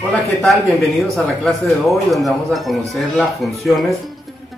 ¿qué tal? Bienvenidos a la clase de hoy donde vamos a conocer las funciones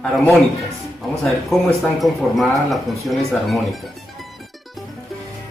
armónicas. Vamos a ver cómo están conformadas las funciones armónicas.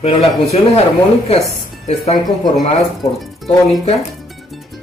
Bueno, las funciones armónicas están conformadas por tónica,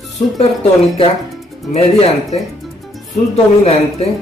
supertónica, mediante, subdominante,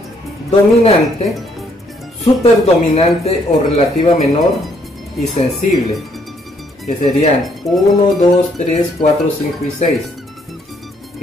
dominante, superdominante o relativa menor y sensible, que serían 1, 2, 3, 4, 5 y 6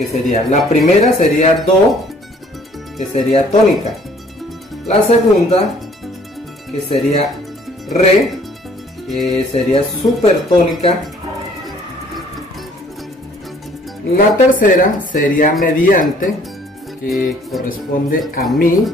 sería, la primera sería Do, que sería tónica. La segunda, que sería Re, que sería supertónica. La tercera sería mediante, que corresponde a Mi.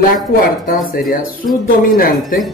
La cuarta sería subdominante,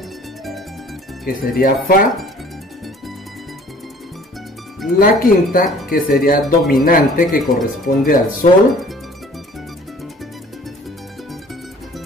que sería Fa la quinta que sería dominante que corresponde al sol.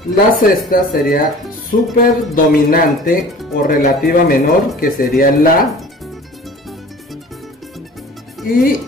La sexta sería super dominante o relativa menor que sería la. Y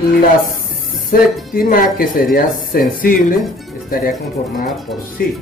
la séptima que sería sensible estaría conformada por si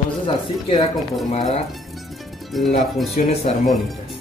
entonces así queda conformada las funciones armónicas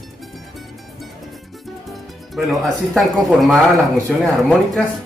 bueno, así están conformadas las funciones armónicas.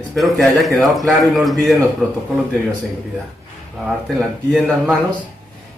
Espero que haya quedado claro y no olviden los protocolos de bioseguridad. Lavarte bien las manos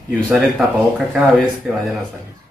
y usar el tapaboca cada vez que vayan a salir.